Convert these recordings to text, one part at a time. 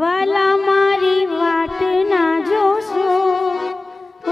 વાલા મારી વાટ ના જોશો,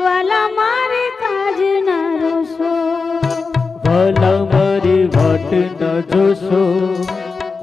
વાલા મારે કાજ ના રોશો. વાલા મારી વાટ ના જોશો,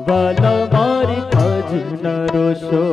વાલા મારી કાજ ના રોશો.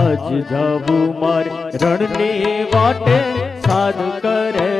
આજ જાવું માર રણની વાટે સાદ કરે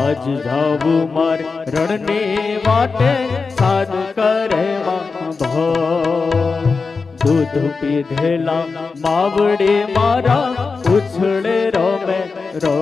આજ જાવું માર રણની વાટે ભો દૂધ પીધેલા માવડે મારા ઉછળે રમે, રો.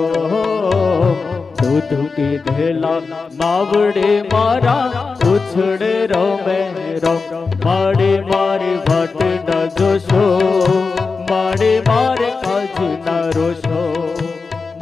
દૂધ પીધેલા માવડે મારા ઉછળે રમે, રો. મારે મારી વાટ ન જોશો મારે મારે કાજ ના રોશો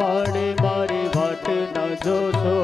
મારે મારી વાટ ન જોશો.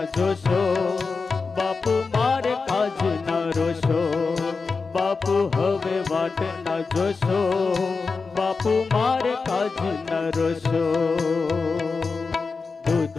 ના જોશો, બાપુ મારે કાજ ના રોશો, બાપુ હવે વાટ ના જોશો, બાપુ મારે કાજ ના રોશો. દૂધ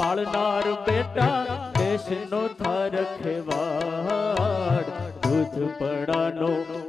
પાળનાર બેટા, દેશનો થાર ખેવાડ. દૂધ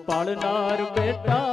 પાળનાર બેટા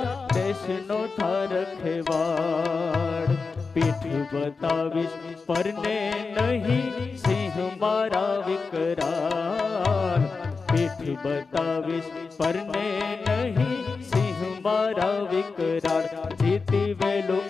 બતાવીશ. પરને નહીં સિંહ મારા વિકરાલ પીઠ બતાવીશ. પરને નહીં સિંહ મારા વિકરાળ. જીતી વેલો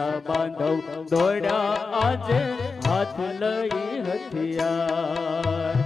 દેશના બાંધવ દોડ્યા આજે હાથ લઈ હથિયાર.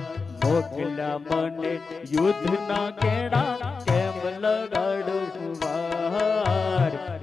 મોકલા મને યુદ્ધના કેડા કેમ લગાડું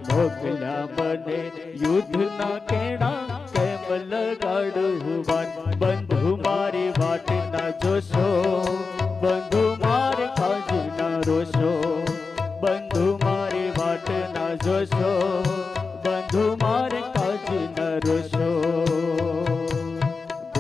મોકલા મને યુદ્ધના કેડા કેમ લગાડું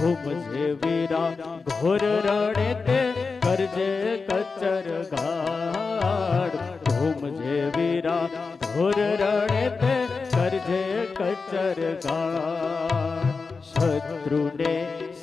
उपजे वीरा घोर रणे ते करजे कच्चर घाट घूमजे वीरा घोर रणे ते करजे कचर घाट शत्रु ने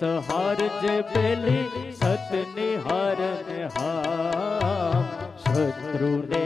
सहार जे पेली सत निहार। निहार शत्रु ने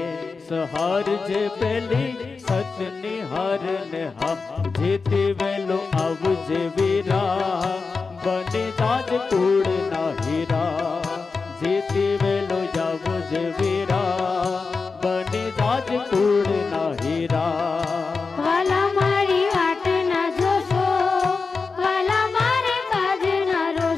सहार जे पेली सत निहार। निहार जीती वेलो आवजे वीरा બને તાજ કુળ ના હીરા જેતે વેલો જાવ જે વીરા બને તાજ કુળ ના હીરા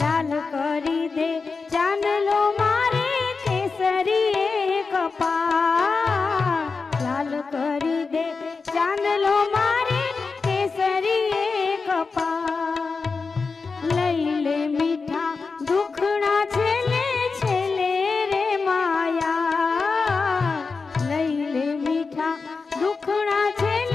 લાલ કરી દે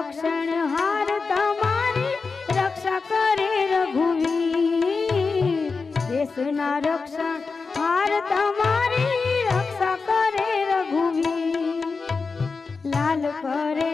રક્ષણ હાર તમારી રક્ષા કરે રઘુવીર. દેશના રક્ષણ હાર તમારી રક્ષા કરે રઘુવીર. લાલ કરેલો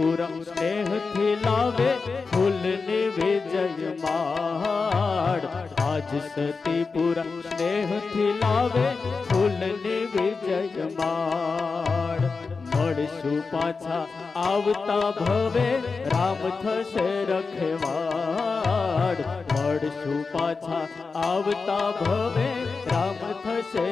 સતીપુરા સ્નેહથી લાવે ફૂલની વિજય માળ આજ સતીપુરા સ્નેહથી લાવે ફૂલની વિજય માળ મળશું પાછા આવતા ભવે રામ થશે રખેવાડ મળશું પાછા આવતા ભવે રામ થશે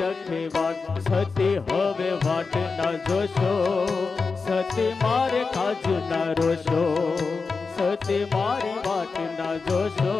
રખેવાડ સતી હવે વાટ ના જોશો સતી સતી મારી વાત ના જોશો,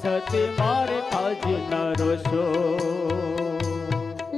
સતી મારે કાજી ના રોશો.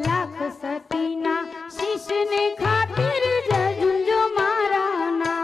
લાખ સતી ના શીશ ને ખાતીર જજુંજો મારા ના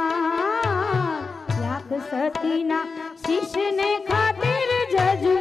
લાખ સતી ના શીશ ને ખાતીર જજુ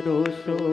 ન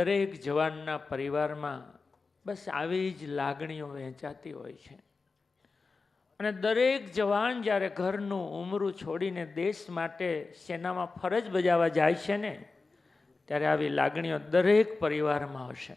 દરેક જવાનના પરિવારમાં બસ આવી જ લાગણીઓ વહેંચાતી હોય છે. અને દરેક જવાન જ્યારે ઘરનું ઉમરું છોડીને દેશ માટે સેનામાં ફરજ બજાવવા જાય છે ને, ત્યારે આવી લાગણીઓ દરેક પરિવારમાં હશે.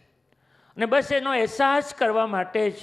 અને બસ એનો અહેસાસ કરવા માટે જ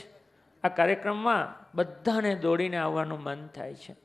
આ કાર્યક્રમમાં બધાને દોડીને આવવાનું મન થાય છે.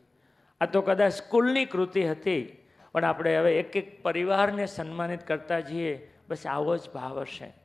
આ તો કદાચ સ્કૂલની કૃતિ હતી, પણ આપણે હવે એક એક પરિવારને સન્માનિત કરતા જઈએ બસ આવો જ ભાવ હશે.